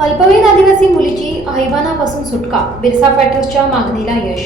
अल्पवयीन आदिवासी मुलीची अहिवानापासून सुटका बिरसा पॅटर्सच्या मागणीला यश.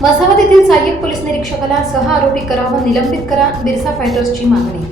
मसावत येथील सहाय्यक पोलीस निरीक्षकाला सहा आरोपी करा व निलंबित करा बिरसा फायटर्सची मागणी.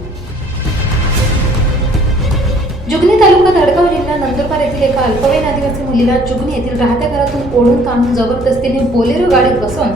जुगनी तालुका धडगाव जिल्हा नंदुरबार येथील एका अल्पवयीन आदिवासी मुलीला जुगनी येथील राहत्या घरातून ओढून काढून जबरदस्तीने बोलेरो गाडीत बसवून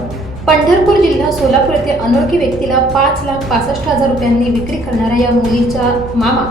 पंढरपूर जिल्हा सोलापूर येथे अनोळखी व्यक्तीला पाच लाख पासष्ट हजार रुपयांनी विक्री करणाऱ्या या मुलीचा मामा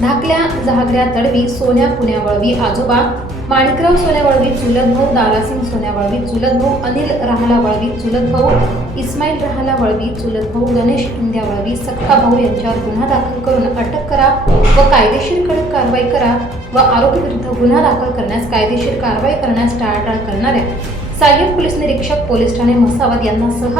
धाकल्या जहागऱ्या तडवी सोन्या पुण्या वळवी आजोबा माणिकराव सोन्या वळवी चुलत भाऊ दारासिंग सोन्या वळवी चुलत भाऊ अनिल राहाला वळवी चुलत भाऊ इस्माईल राहाला वळवी चुलत भाऊ गणेश इंद्या वळवी सख्खा भाऊ यांच्यावर गुन्हा दाखल करून अटक करा व कायदेशीर कडक कारवाई करा व आरोपी विरुद्ध गुन्हा दाखल करण्यास कायदेशीर कारवाई करण्यास टाळाटाळ करणाऱ्या सहाय्यक पोलीस निरीक्षक पोलीस ठाणे मसावत यांना सह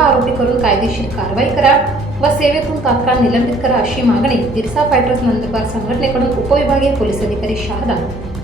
आरोपी करून कायदेशीर कारवाई करा व सेवेतून तात्काळ निलंबित करा अशी मागणी बिरसा फायटर्स नंदुरबार संघटनेकडून उपविभागीय पोलीस अधिकारी शारदा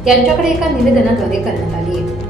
यांच्याकडे एका निवेदनाद्वारे करण्यात आली आहे.